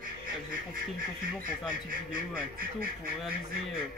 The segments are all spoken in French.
Euh, J'ai profité du confinement pour faire une petite vidéo, un tuto pour réaliser euh,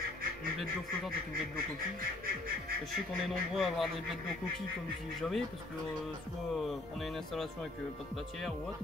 une blette d'eau flottante avec une blette d'eau coquille. Euh, Je sais qu'on est nombreux à avoir des blettes d'eau coquille qu'on n'utilise jamais parce que euh, soit euh, on a une installation avec euh, pas de matière ou autre,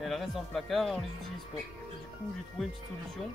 et elles restent dans le placard et on les utilise pas. Du coup j'ai trouvé une petite solution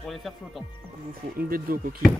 pour les faire flottantes. Il vous faut une blette d'eau coquille,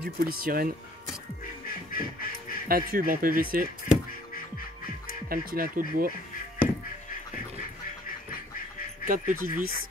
du polystyrène, un tube en PVC, un petit linteau de bois, quatre petites vis,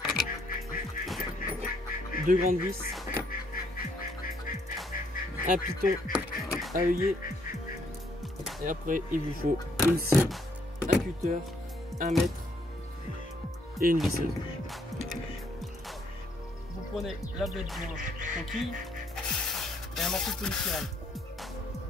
deux grandes vis, un piton à œillet et après il vous faut une scie, un cutter, un mètre et une visseuse. Vous prenez la blette de coquille et un morceau de polystyrène.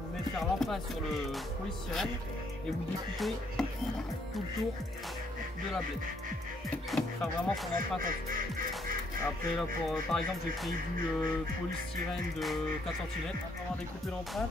Vous venez faire l'emprunt sur le polystyrène et vous découpez tout le tour de la blette. Faire vraiment son empreinte. Après là pour, euh, par exemple j'ai pris du euh, polystyrène de 4 cm. Après avoir découpé l'empreinte,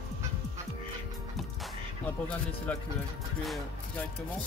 on n'a pas besoin de laisser la queue, hein. j'ai euh, directement.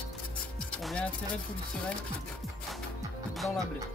On vient insérer le polystyrène dans la blette.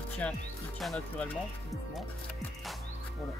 Il tient, tient naturellement, doucement. Voilà.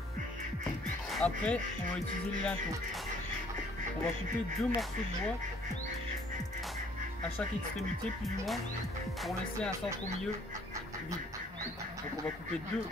Après, on va utiliser le linteau. On va couper deux morceaux de bois à chaque extrémité, plus ou moins, pour laisser un centre au milieu vide. Donc on va couper deux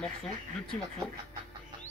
morceaux, deux petits morceaux,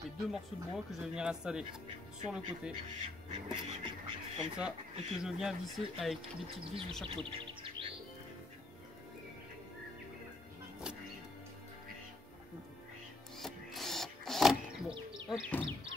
et deux morceaux de bois que je vais venir installer sur le côté, comme ça, et que je viens visser avec des petites vis de chaque côté.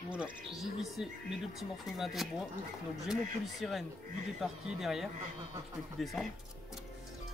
Voilà, j'ai vissé mes deux petits morceaux de linteau de bois. Donc j'ai mon polystyrène du départ qui est derrière, donc je peux plus descendre.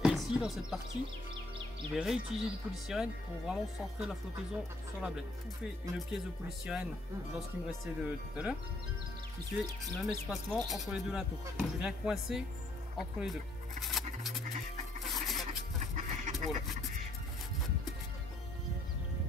Et ici, dans cette partie, je vais réutiliser du polystyrène pour vraiment centrer la flottaison sur la blette. Je fais une pièce de polystyrène dans ce qui me restait de tout à l'heure, qui fait le même espacement entre les deux linteaux. Je viens coincer entre les deux. Voilà.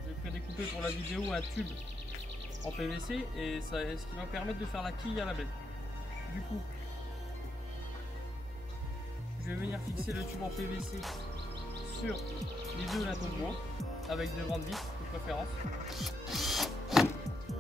J'ai prédécoupé pour la vidéo un tube en PVC et ça, ce qui va permettre de faire la quille à la blette. Du coup, je vais venir fixer le tube en PVC sur les deux linteaux de bois avec de grandes vis de préférence.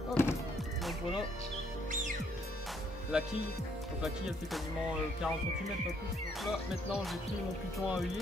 Donc voilà la quille. Donc la quille elle fait quasiment euh, 40 cm pas plus. Donc là maintenant j'ai pris mon piton à œillet.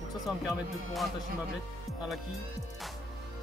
Donc ça ça va me permettre de pouvoir attacher ma blette à la quille.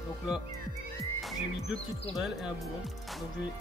Donc là j'ai mis deux petites rondelles et un boulon. Donc j'ai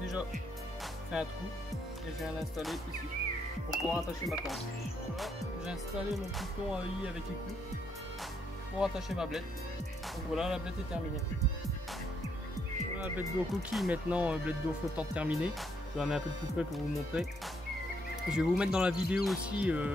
déjà fait un trou et je viens l'installer ici pour pouvoir attacher ma corde. Voilà, j'ai installé mon piton à œillet avec écrou pour attacher ma blette. Donc voilà, la blette est terminée. Voilà la blette d'eau coquille maintenant, euh, blette d'eau flottante terminée. Je vais la mettre un peu plus près pour vous montrer. Je vais vous mettre dans la vidéo aussi euh,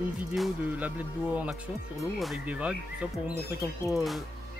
une vidéo de la blette d'eau en action sur l'eau avec des vagues, tout ça pour vous montrer comme quoi euh,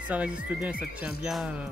ça résiste bien ça tient bien euh,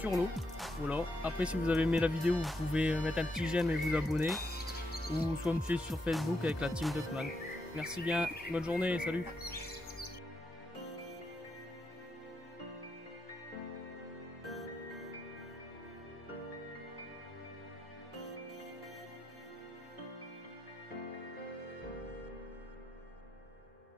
sur l'eau. Voilà. Après si vous avez aimé la vidéo, vous pouvez mettre un petit j'aime et vous abonner ou soit me suivre sur Facebook avec la team Duckman. Merci bien, bonne journée, salut